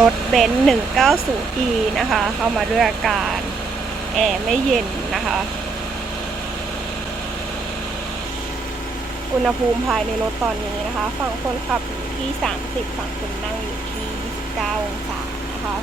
รถเบนซ์ 190e นะคะ เข้ามาด้วยอาการแอร์ไม่เย็นนะคะ อุณหภูมิภายในรถตอนนี้นะคะ ฝั่งคนขับอยู่ที่ 30 ฝั่งคนนั่งอยู่ที่ 29 องศานะคะ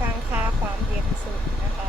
กลางค่าความเย็นสุดนะคะ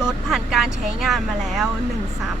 ร ถผ่านการใช้งานมาแล้ว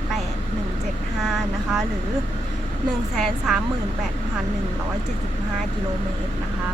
138 175 นะคะ หรือ 138,175 กิโลเมตรนะคะ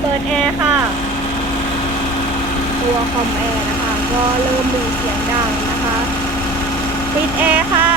เปิดแอร์ค่ะ ตัวคอมแอร์นะคะ ก็เริ่มมีเสียงดังนะคะ ปิดแอร์ค่ะ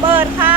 เปิดค่ะ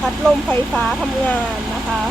พัดลมไฟฟ้าทำงานนะคะ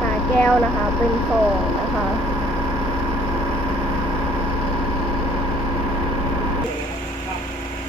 ฝาแก้วนะคะเป็นฟองนะคะ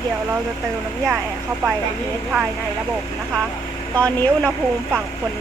เดี๋ยวเราจะเติมน้ำยาแอร์เข้าไปในภายในระบบนะคะ ตอนนี้อุณหภูมิฝั่งคน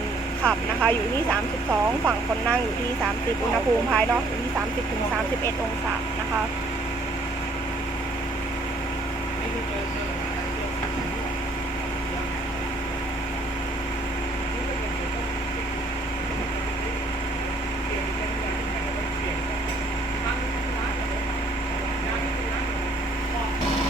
ขับนะคะ อยู่ที่ 32 ฝั่งคนนั่งอยู่ที่ 30 อุณหภูมิภายนอกอยู่ที่ 30ถึง31 องศานะคะ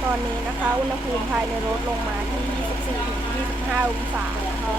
ต อนนี้นะคะ อุณหภูมิภายในรถลงมาที่ 24-25 องศานะคะ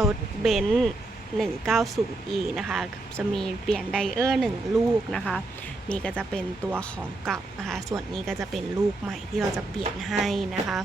รถเบนซ์ 190e นะคะ จะมีเปลี่ยนไดเออร์หนึ่งลูกนะคะ นี่ก็จะเป็นตัวของเก่านะคะ ส่วนนี้ก็จะเป็นลูกใหม่ที่เราจะเปลี่ยนให้นะคะ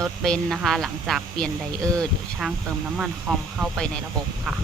รถเบนซ์นะคะ หลังจากเปลี่ยนไดเออร์เดี๋ยวช่างเติมน้ำมันคอมเข้าไปในระบบค่ะ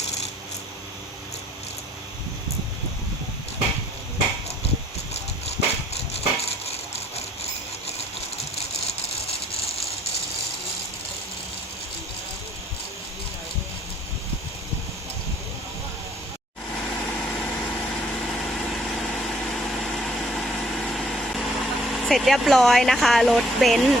เสร็จเรียบร้อยนะคะ รถเบนซ์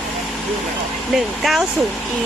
190e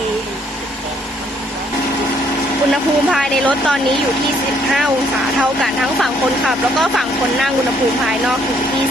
อุณหภูมิภายในรถตอนนี้อยู่ที่ 15 องศาเท่ากันทั้งฝั่งคนขับ แล้วก็ฝั่งคนนั่งอุณหภูมิภายนอกอยู่ที่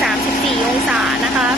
34 องศานะคะ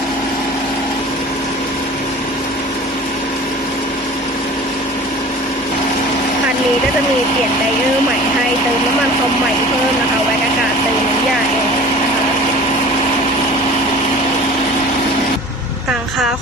คันนี้ก็จะมีเปลี่ยนไดเออร์ใหม่ให้เติมน้ำมันคอมใหม่เพิ่มนะคะแวนอากาศเติมน้ำยาแอร์นะ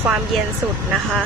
ความเย็นสุดนะคะ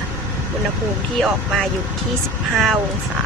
อุณหภูมิที่ออกมาอยู่ที่ 15 องศา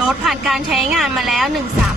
รถผ่านการใช้งานมาแล้ว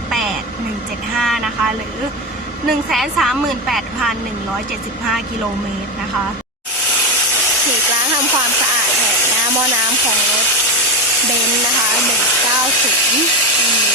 138 175 นะคะ หรือ 138,175 กิโลเมตรนะคะฉีดล้างทำความสะอาดแผงหน้าหม้อน้ำของรถเบนซ์นะคะ 190